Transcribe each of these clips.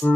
Tim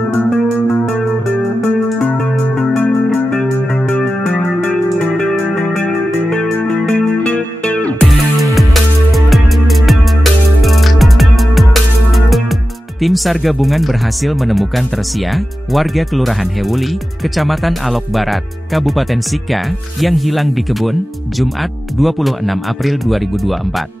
SAR gabungan berhasil menemukan Tersia, warga Kelurahan Hewuli, Kecamatan Alok Barat, Kabupaten Sika, yang hilang di kebun, Jumat, 26 April 2024.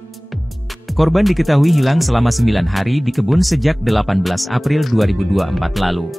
Korban diketahui hilang selama 9 hari di kebun sejak 18 April 2024 lalu.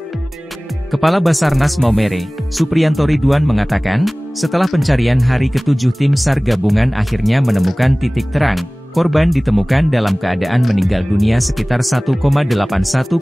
Kepala Basarnas Maumere, Supriyanto Ridwan mengatakan, setelah pencarian hari ketujuh tim SAR gabungan akhirnya menemukan titik terang, Korban ditemukan dalam keadaan meninggal dunia sekitar 1,81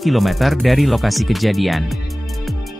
km dari lokasi kejadian.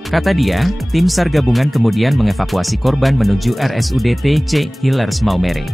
Kata dia, tim SAR gabungan kemudian mengevakuasi korban menuju RSUD TC Hillers Maumere.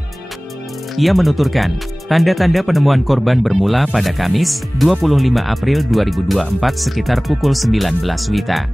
Ia menuturkan, tanda-tanda penemuan korban bermula pada Kamis, 25 April 2024 sekitar pukul 19 WITA.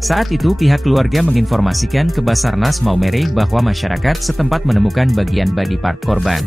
Saat itu pihak keluarga menginformasikan ke Basarnas Maumere bahwa masyarakat setempat menemukan bagian body part korban.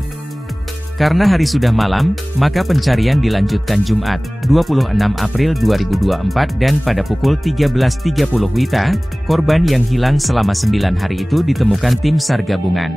Karena hari sudah malam, maka pencarian dilanjutkan Jumat, 26 April 2024 dan pada pukul 13.30 WITA, korban yang hilang selama 9 hari itu ditemukan tim SAR gabungan.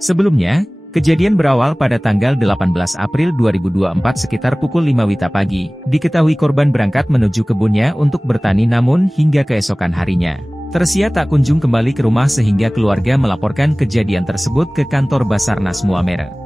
Sebelumnya, kejadian berawal pada tanggal 18 April 2024 sekitar pukul 5 WITA pagi, diketahui korban berangkat menuju kebunnya untuk bertani namun hingga keesokan harinya. Tersia tak kunjung kembali ke rumah sehingga keluarga melaporkan kejadian tersebut ke kantor Basarnas Muamere.